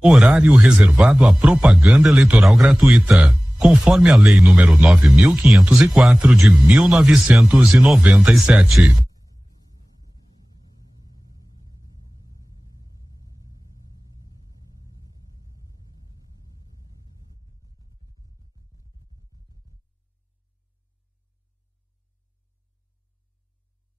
Horário reservado à propaganda eleitoral gratuita, conforme a Lei número 9504 de 1997.